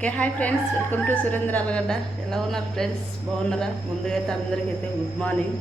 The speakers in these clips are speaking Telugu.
Okay hi friends. Welcome to Surendra Alagadda ఎలా ఉన్నారు ఫ్రెండ్స్? బాగున్నారా? ముందుగా అయితే అందరికీ అయితే గుడ్ మార్నింగ్.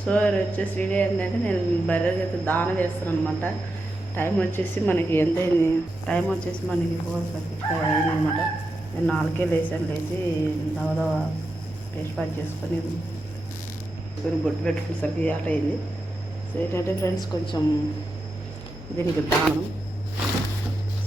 సో వచ్చేసి వీడియో ఏంటంటే నేను బర్రెకి అయితే దానం వేస్తాను అనమాట టైం వచ్చేసి మనకి ఎంత అయింది? టైం వచ్చేసి మనకి ఫోర్ థర్టీ ఫైవ్ అయిందనమాట నేను నాలుగే లేచాను లేచి దవదవ పేస్ట్ ప్యాక్ చేసుకొని కొన్ని బొట్టు పెట్టుకునేసరికి ఆట అయింది. సో ఏంటంటే ఫ్రెండ్స్ కొంచెం దీనికి దానం.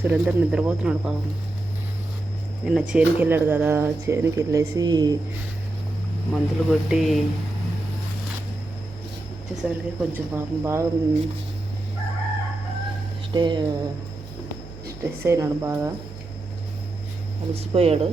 సురేందర్ నిద్రపోతున్నాడు పాపం. నిన్న చేనుకి వెళ్ళాడు కదా చేనుకి వెళ్ళేసి మందులు కొట్టి వచ్చేసరికి కొంచెం పాపం బాగా స్టే స్ట్రెస్ అయినాడు బాగా. అలసిపోయాడు.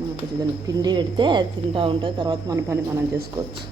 మనం కొంచెం దానికి పిండి పెడితే తింటూ తింటా ఉంటుంది తర్వాత మన పని మనం చేసుకోవచ్చు.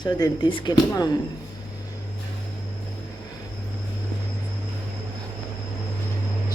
సో దీన్ని తీసుకెళ్ళి మనం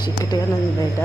చిక్కటిగానే ఉంది బయట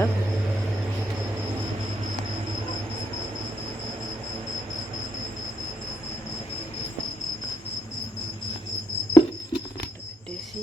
పెట్టేసి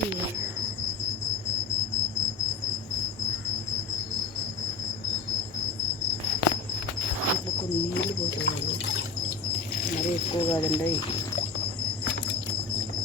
ఇట్లా కొన్ని నీళ్ళు పోసేయాలి మరీ ఎక్కువ కాదండి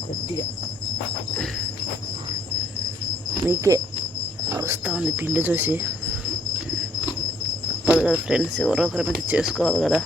కొద్దిగా మీకే వస్తూ ఉంది పిండి చూసి. తప్పదు కదా ఫ్రెండ్స్ ఎవరో ఒకరి మీద చేసుకోవాలి కదా.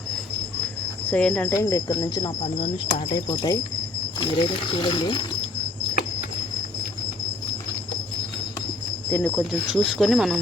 సో ఏంటంటే ఇంక ఇక్కడ నుంచి నా పనులన్నీ స్టార్ట్ అయిపోతాయి. మీరైతే చూడండి. దీన్ని కొంచెం చూసుకొని మనం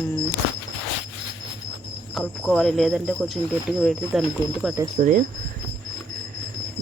కలుపుకోవాలి. లేదంటే కొంచెం గట్టిగా పెడితే దానికి గొంతు పట్టేస్తుంది.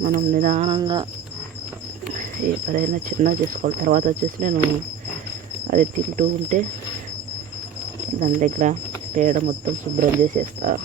మనం నిదానంగా ఎక్కడైనా చిన్నగా చేసుకోవాలి. తర్వాత వచ్చేసి నేను అది తింటూ ఉంటే దాని దగ్గర పేడ మొత్తం శుభ్రం చేసేస్తా.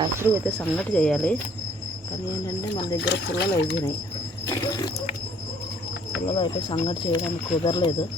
యాక్చువల్గా అయితే సంగటి చేయాలి. కానీ ఏంటంటే మన దగ్గర పుల్లలు అయిపోయినాయి. పుల్లలు అయితే సంగటి చేయడానికి కుదరలేదు.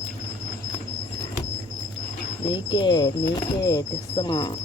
నీకే నీకే తెస్తున్నా.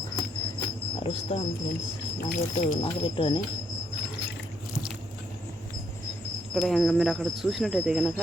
అరుస్తాను ఫ్రెండ్స్. నాకు నాకు పెట్టు అని. ఇక్కడ ఇంకా మీరు అక్కడ చూసినట్టయితే కనుక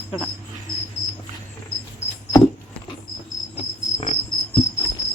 ఇక్కడ.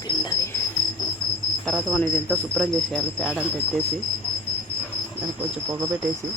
తిండది. తర్వాత మనం ఇది ఎంత శుభ్రం చేసేయాలి. పేడ అంతా ఎత్తేసి దానికి కొంచెం పొగ పెట్టేసి.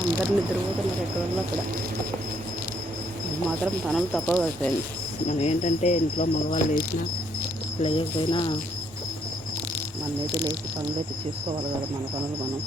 అందరు నిద్రపోతున్నారు ఎక్కడన్నా అక్కడ మాత్రం పనులు తప్పవు ఫ్రెండ్స్ మనం ఏంటంటే ఇంట్లో మగవాళ్ళు లేచినా లేకపోయినా మన అయితే లేచి పనులు అయితే చేసుకోవాలి కదా మన పనులు మనం.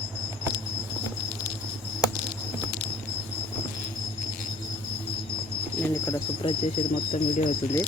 నేను ఇక్కడ శుభ్రం చేసేది మొత్తం వీడియో అవుతుంది.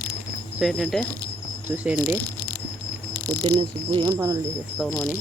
సో ఏంటంటే చూసేయండి. పొద్దున్నే సుబ్బు ఏం పనులు చేసేస్తావు అని.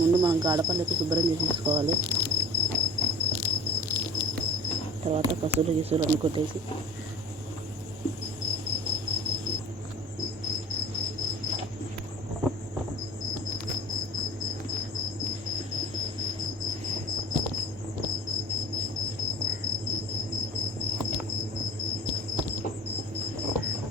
ముందు మనం గాడపల్లెకి శుభ్రం చేసేసుకోవాలి. తర్వాత కసులు గిసులు అనుకొట్టేసి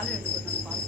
పాలు పెట్టుకుంటాను పాలు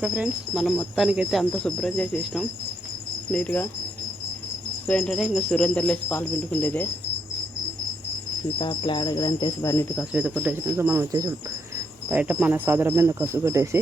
ఓకే ఫ్రెండ్స్ మనం మొత్తానికైతే అంత శుభ్రం చేసేసినాం నీట్గా. సో ఏంటంటే ఇంకా సురేందర్లో వేసి పాలు పిండుకుండేదే. ఇంత ప్లాడ్ అంతా వేసి బాగా నీట్గా కసు మీద కొట్టేసినాం. సో మనం వచ్చేసి బయట మన సదరం మీద కసు కొట్టేసి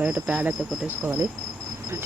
బయట ప్యాడ్ అయితే కొట్టేసుకోవాలి.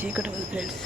చీకటి ఉంది ఫ్రెండ్స్.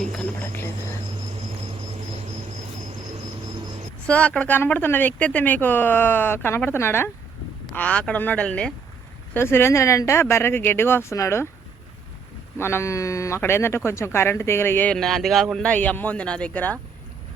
ఏం కనపడట్లేదు. సో అక్కడ కనబడుతున్న వ్యక్తి అయితే మీకు కనబడుతున్నాడా? అక్కడ ఉన్నాడండి. సో సురేంద్ర అంటే బర్రెకి గడ్డిగా వస్తున్నాడు. మనం అక్కడ ఏంటంటే కొంచెం కరెంటు తీగలు ఇవే ఉన్నాయి. అది కాకుండా ఈ అమ్మ ఉంది నా దగ్గర.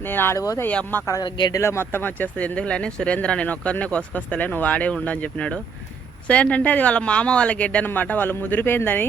నేను ఆడిపోతే ఈ అమ్మ అక్కడ గడ్డిలో మొత్తం వచ్చేస్తుంది. ఎందుకులని సురేంద్ర నేను ఒక్కరినే కోసుకొస్తలే. నువ్వు వాడే ఉండు అని చెప్పినాడు. సో ఏంటంటే అది వాళ్ళ మామ వాళ్ళ గడ్డి అనమాట వాళ్ళు ముదిరిపోయిందని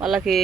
వాళ్ళకి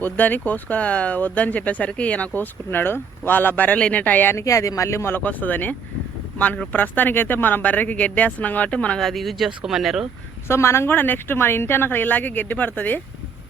వద్దని కోసుకో వద్దని చెప్పేసరికి ఈయన కోసుకుంటున్నాడు. వాళ్ళ బర్రెలు అయిన టయానికి అది మళ్ళీ మొలకొస్తుందని. మనకు ప్రస్తుతానికైతే మనం బర్రెకి గడ్డి వేస్తున్నాం కాబట్టి మనకు అది యూజ్ చేసుకోమన్నారు. సో మనం కూడా నెక్స్ట్ మన ఇంటి అక్కడ ఇలాగే గడ్డి పడుతుంది.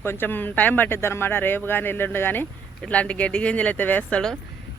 కొంచెం టైం పట్టిద్ది అనమాట రేపు కానీ ఎల్లుండి కానీ ఇట్లాంటి గడ్డి గింజలు అయితే వేస్తాడు.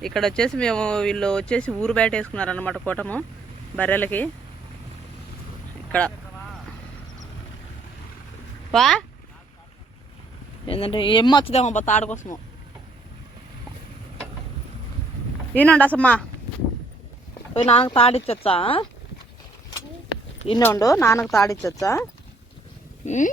ఇక్కడ వచ్చేసి మేము వీళ్ళు వచ్చేసి ఊరు బయట వేసుకున్నారనమాట కూటము బర్రెలకి. ఇక్కడ. వా? ఏంటంటే ఎమ్మ వచ్చిదేమో బా తాడు కోసము. ఈనండి అసమ్మా పోయి నాన్నకు తాడిచ్చొచ్చా? ఇన్ని ఉండు నాన్నకు తాడిచ్చొచ్చా? ఇన్నుండు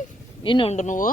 ఇన్ని ఉండు నువ్వు.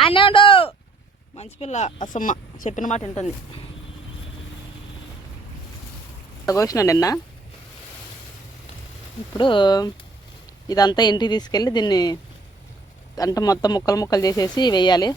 ఆయన ఉండు. మంచి పిల్ల అసమ్మ చెప్పిన మాట వింటుంది. కోసిన నిన్న? ఇప్పుడు ఇదంతా ఇంటికి తీసుకెళ్ళి దీన్ని అంటే మొత్తం ముక్కలు ముక్కలు చేసేసి వేయాలి.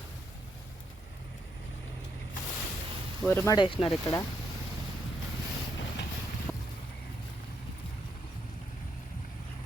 వరిమడ వేసినారు ఇక్కడ.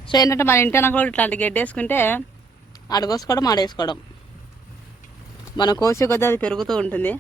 సో ఏంటంటే మన ఇంటి కూడా ఇట్లాంటి గడ్డి వేసుకుంటే అడగోసుకోవడం ఆడేసుకోవడం. మనం కోసే కొద్దీ అది పెరుగుతూ ఉంటుంది.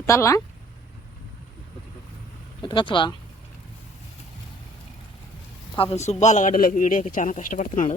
ఎత్తాలా? ఎత్తుకొచ్చవా? పాపం సుబ్బాల గడ్డలోకి వీడియోకి చాలా కష్టపడుతున్నాడు.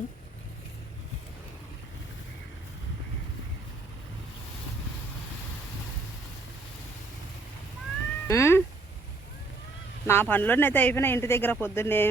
నా పనులన్నీ అయితే ఇంటి దగ్గర పొద్దున్నే.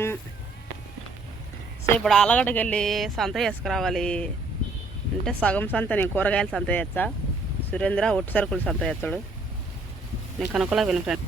సో ఇప్పుడు ఆలగడ్డకి వెళ్ళి సంత చేసుకురావాలి. అంటే సగం సంత నేను కూరగాయలు సంత చేస్తా. సురేంద్ర ఒట్టి సరుకులు సంత చేస్తాడు. నేను కనుకలా విను ఫ్రెండ్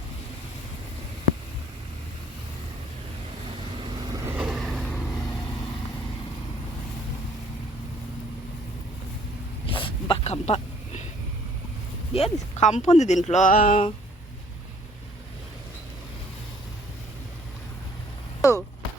బా కంప ఏది? కంపు ఉంది దీంట్లో.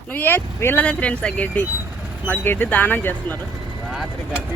నువ్వు ఏ వీళ్ళదే ఫ్రెండ్స్ ఆ గడ్డి? మా గడ్డి దానం చేస్తున్నారు. రాత్రి గడ్డి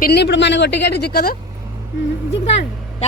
పిన్ని ఇప్పుడు మన గొట్టి గడ్డి చిక్కదు?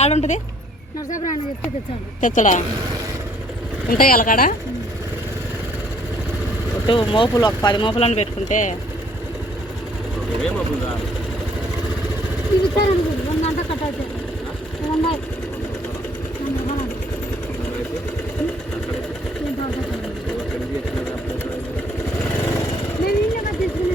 ఏడుంటది తెచ్చడా? ఉంటాయి అలకాడ మోపులు ఒక పది మోపులను పెట్టుకుంటే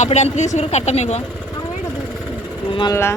అప్పుడు ఎంత తీసుకురు? కట్ట మీకు మళ్ళా.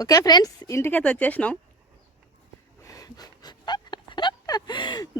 ఓకే ఫ్రెండ్స్ ఇంటికైతే వచ్చేసినాం.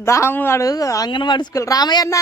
దాము వాడు అంగన్వాడి స్కూల్. రామయ్య అన్న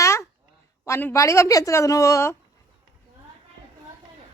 వాడిని బడి పంపించచ్చు కదా నువ్వు.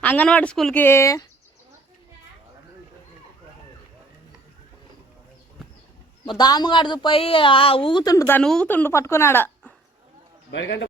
అంగన్వాడి స్కూల్కి. మా పోయి ఆ ఊగుతుండు దాన్ని ఊగుతుండు పట్టుకున్నాడా